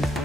thank you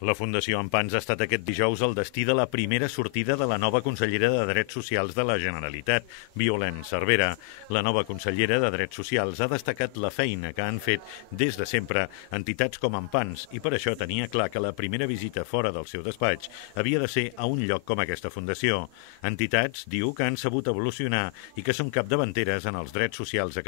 La Fundació Ampans ha estat aquest dijous el destí de la primera sortida de la nova consellera de Drets Socials de la Generalitat, Violent Cervera. La nova consellera de Drets Socials ha destacat la feina que han fet des de sempre entitats com Ampans i per això tenia clar que la primera visita fora del seu despatx havia de ser a un lloc com aquesta fundació. Entitats, diu, que han sabut evolucionar i que són capdavanteres en els drets socials a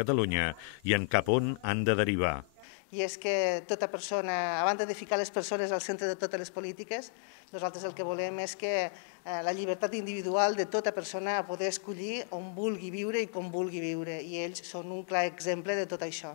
Catalunya i en cap on han de derivar i és que tota persona, a banda de ficar les persones al centre de totes les polítiques, nosaltres el que volem és que eh, la llibertat individual de tota persona a poder escollir on vulgui viure i com vulgui viure, i ells són un clar exemple de tot això.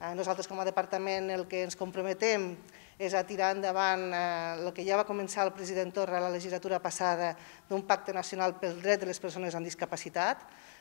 Eh, nosaltres com a departament el que ens comprometem és a tirar endavant eh, el que ja va començar el president Torra la legislatura passada d'un pacte nacional pel dret de les persones amb discapacitat,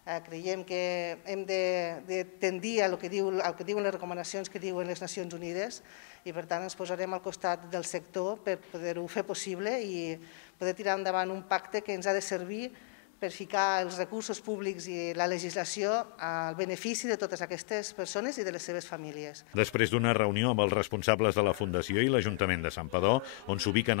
Eh, creiem que hem de, de tendir al que, diu, al que diuen les recomanacions que diuen les Nacions Unides i per tant ens posarem al costat del sector per poder-ho fer possible i poder tirar endavant un pacte que ens ha de servir per ficar els recursos públics i la legislació al benefici de totes aquestes persones i de les seves famílies. Després d'una reunió amb els responsables de la Fundació i l'Ajuntament de Sant Padó, on s'ubiquen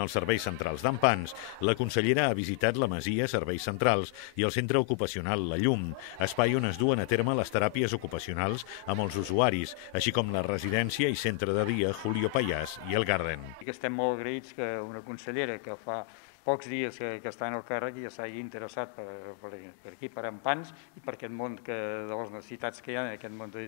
els serveis centrals d'Ampans, la consellera ha visitat la Masia Serveis Centrals i el centre ocupacional La Llum, espai on es duen a terme les teràpies ocupacionals amb els usuaris, així com la residència i centre de dia Julio Payàs i el Garden. Estem molt agraïts que una consellera que fa pocs dies que, que està en el càrrec i ja s'hagi interessat per, per, per aquí, per Empans i per aquest món que, de les necessitats que hi ha en aquest món de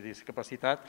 discapacitat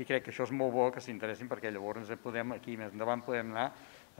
i crec que això és molt bo que s'interessin perquè llavors podem, aquí més endavant podem anar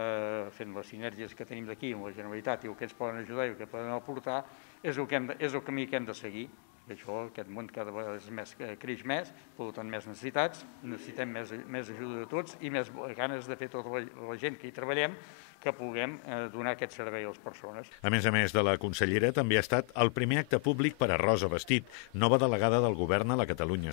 eh, fent les sinergies que tenim d'aquí amb la Generalitat i el que ens poden ajudar i el que poden aportar és el, que hem és el camí que hem de seguir això, aquest món cada vegada és més, creix més, per tant més necessitats, necessitem més, més ajuda de tots i més ganes de fer tota la, la gent que hi treballem que puguem eh, donar aquest servei a les persones. A més a més de la consellera, també ha estat el primer acte públic per a Rosa Vestit, nova delegada del govern a la Catalunya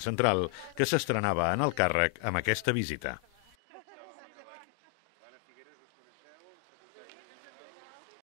Central, que s'estrenava en el càrrec amb aquesta visita.